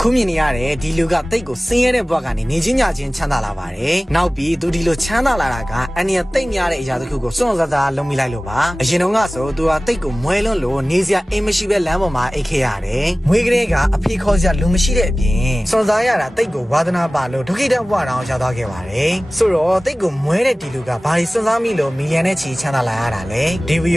အခုမြင်နေရတဲ့ဒီလူကတိတ်ကိုဆင်းရဲတဲ့ဘဝကနေနေချင်းညချင်းချမ်းသာလာပါတယ်နောက်ပြီးသူဒီလိုချမ်းသာလာတာကအန်ရတိတ်များတဲ့အရာတစ်ခုကိုစွန့်စားစားလုံးမိလိုက်လို့ပါအရင်တော့ကဆိုသူကတိတ်ကိုမွဲလွန်းလို့နေစရာအိမ်မရှိပဲလမ်းပေါ်မှာအိတ်ခဲ့ရတယ်မွေးကလေးကအဖေခေါ်စရာလူမရှိတဲ့အပြင်စွန့်စားရတာတိတ်ကိုဝါသနာပါလို့ဒုက္ခိတဘဝတောင်ရောက်သွားခဲ့ပါတယ်ဆိုတော့တိတ်ကိုမွဲတဲ့ဒီလူကဘာလို့စွန့်စားမိလို့မီလီယံနဲ့ချီချမ်းသာလာရတာလဲဒီဗီဒီ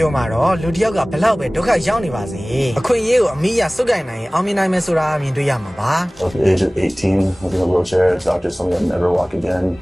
ယိုမှာတော့လူတစ်ယောက်ကဘလောက်ပဲဒုက္ခရောက်နေပါစေအခွင့်အရေးကိုအမိရစုတ်ကင်နိုင်ရင်အောင်မြင်နိုင်မယ်ဆိုတာမြင်တွေ့ရမှာပါ At the age of 18, I was in a wheelchair, doctors told me I'd never walk again.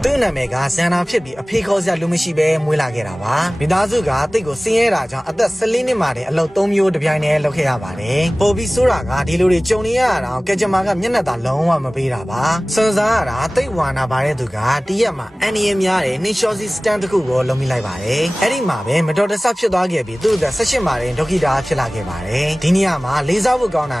သူ့နာမည်ကဇန်နာဖြစ်ပြီးအဖေခေါ်စရာလူမရှိပဲမွေးလာခဲ့တာပါမိသားစုကတိတ်ကိုဆင်းရဲတာကြောင့်အသက်14နှစ်မှတည်းအလုပ်3မျိုးတစ်ပြိုင်တည်းလုပ်ခဲ့ရပါတယ်ပိုပြီးဆိုးတာကဒီလိုတွေကြုံနေရတာကကြမ္မာကမျက်နှာသာလုံးဝမပေးတာပါစွန်စားရတာတိတ်ဝါနာပါတဲ့သူကတရက်မှာအန်နီယများတဲ့နှင်းလျှောစီစတန်တစ်ခုကိုလုံးမိလိုက်ပါတယ်အဲ့ဒီမှာပဲမတော်တဆဖြစ်သွားခဲ့ပြီးသူ့အသက်18မှာတည်းဒုက္ခိတာဖြစ်လာခဲ့ပါတယ်ဒီနေရာမှာလေးစားဖို့ကောင်းတာ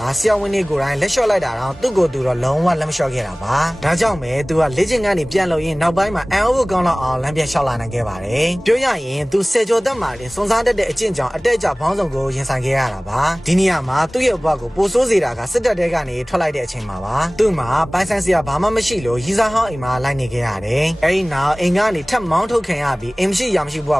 ကဆရာဝန်တွေကိုယ်တိုင်လက်လျှော့လိုက်တာတော့သူ့ကိုယ်သူတော့လုံးဝလက်မလျှော့ခဲ့တာပါဒါကြောင့်ပဲသူကလေ့ကျင့်ခန်းနေပြန်လို့ရင်နောက်ပိုင်းမှာအန်အိုးကောင်းတော့အောင်လမ်းပြန်လျှောက်လာနိုင်ခဲ့ပါတယ်ပြောရရင်သူဆယ်ကျော်သက်မှာတင်စွန်စားတတ်တဲ့အကျင့်ကြောင့်အတက်အကျဘောင်းဆောင်ကိုရင်ဆိုင်ခဲ့ရတာပါဒီနေရာမှာသူ့ရဲ့ဘဝကိုပိုဆိုးစေတာကစစ်တပ်တဲကနေထွက်လိုက်တဲ့အချိန်မှာပါသူ့မှာပိုင်ဆိုင်စရာဘာမှမရှိလို့ရီစားဟောင်းအိမ်မှာလိုက်နေခဲ့ရတယ်အဲဒီနောက်အိမ်ကနေထပ်မောင်းထုတ်ခံရပြီးအိမ်မရှိရမရှိဘဝ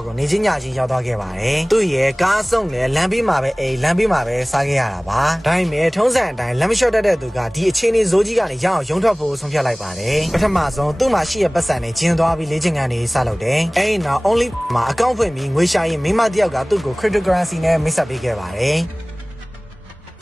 ကိုနေချင်းညချင်းရောက်သွားခဲ့ပါတယ်သူ့ရဲ့ကားဆုံးနဲ့လမ်းဘေးမှာပဲအိမ်လမ်းဘေးမှာပဲစားခဲ့ရတာပါဒါပေမဲ့ထုံးစံအတိုင်းလမ်းမလျှော့တတ်တဲ့သူကဒီအခြေအနေဇိုးကြီးကနေရအောင်ရုံထွက်ဖို့ဆုံးဖြတ်လိုက်ပါတယ်ပထမဆုံးသူ့မှာရှိတဲ့ပတ်စံနဲ့ကျင်းသွားပြီးလေ့ကျင့်ခန်းတွေစလုပ်တယ်အဲဒီနောက် only မှာအကောင့်ဖွင့်ပြီးငွေရှာရင်မိမတယောက်ကသူ့ကို cryptocurrency နဲ့မိတ်ဆက်ပေးခဲ့ပါတယ်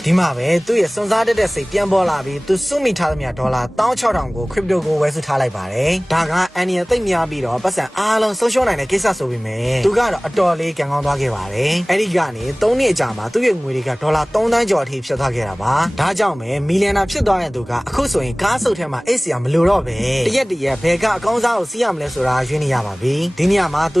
ဒီမှာပဲသူ့ရဲ့စွန်စားတတ်တဲ့စိတ်ပြန်ပေါ်လာပြီးသူစုမိထားသမျှဒေါ်လာ16000ကို crypto ကိုဝယ်စုထားလိုက်ပါတယ်ဒါကအန်နီယသိပ်များပြီးတော့ပတ်စံအားလုံးဆုံးရှုံးနိုင်တဲ့ကိစ္စဆိုပေမဲ့သူကတော့အတော်လေးကံကောင်းသွားခဲ့ပါတယ်အဲ့ဒီကနေ3နှစ်အကြာမှာသူ့ရဲ့ငွေတွေကဒေါ်လာ3သန်းကျော်အထိဖြစ်သွားခဲ့တာပါဒါကြောင့်ပဲမီလီယံနာဖြစ်သွားတဲ့သူကအခုဆိုရင်ကားစုပ်ထဲမှာအိတ်စရာမလိုတော့ပဲတရက်တရက်ဘယ်ကအကောင်းစားကိုစီးရမလဲဆိုတာရွေးနေရပါပြီဒီနေရာမှာသူ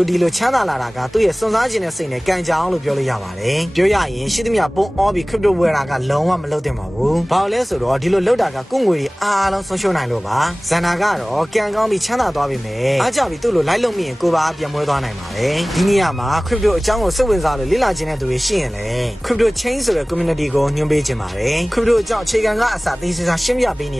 ဒီလိုချမ်းသာလာတာကသူ့ရဲ့စွန်စားခြင်းတဲ့စိတ်နဲ့ကံကြအောင်လို့ပြောလို့ရပါတယ်ပြောရရင်ရှိသမျှပုံအောပြီး crypto ဝယ်တာကလုံးဝမလုပ်သင့်ပါဘူးဘာလို့လဲဆိုတော့ဒီလိုလုပ်တာကကိုယ့်ငွေတွေအားလုံးဆုံးရှုံးနိုင်လို့ပါဇန်နာကတော့ကံကောင်းပြီးချမ်းသာသွားပြီမယ်အားကြပြီးသူ့လိုလိုက်လို့မရင်ကိုပါပြန်မွေးသွားနိုင်ပါတယ်ဒီနေရာမှာ crypto အကြောင်းကိုစိတ်ဝင်စားလို့လေ့လာခြင်းတဲ့သူတွေရှိရင်လည်း crypto chain ဆိုတဲ့ community ကိုညွှန်ပေးခြင်းပါတယ် crypto အကြောင်းအခြေခံကအစသိစစာရှင်းပြပေးနေ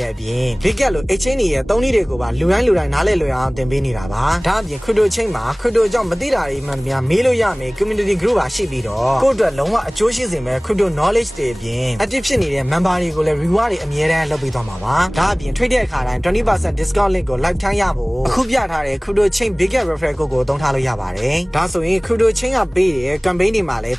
တဲ့အပြင် big cat လို exchange တွေရဲ့သုံးနည်းတွေကိုပါလူတိုင်းလူတိုင်းနားလည်လွယ်အောင်သင်ပေးနေတာပါဒါအပြင် crypto chain မှာ crypto အကြောင်းမသိတာတွေမှန်သမျှမေးလို့ရမယ် community group ပါရှိပြီးတော့ကိုယ့်အတွက်လုံးဝအကျိုးရှိစေမယ့် crypto knowledge တွေအပြင် active ဖြစ်နေတဲ့ member တွေကိုလည်း reward တွေအမြဲတမ်းလုပ်ပေးသွားမှာပါဒါအပြင် trade တဲ့အခါတိုင်း20% discount link ကို live ထိုင်းရဖို့အခုပြထားတဲ့ crypto chain big cat referral code ကိုသုံးထားလို့ရပါတယ်ဒါဆိုရင် crypto chain ကပေးတဲ့ campaign တွေမှာလည်း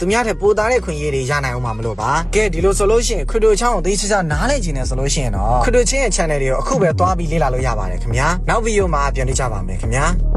သူများထက်ပိုသားတဲ့ခွင့်ရတွေရနိုင်အောင်မှာမလို့ပါကဲဒီလိုဆိုလို့ရှိရင် crypto chain ကိုသိချာချာနားလည်ခြင်းနဲ့ဆိုလို့ရှိရင်တော့ crypto chain ရဲ့ channel တွေကိုအခုပဲသွားပြီးလေ့လာလို့ရပါတယ်ခင်ဗျာနောက်ဗီဒီယိုမှာပြန်တွေ့ကြပါမယ်ခင်ဗျာ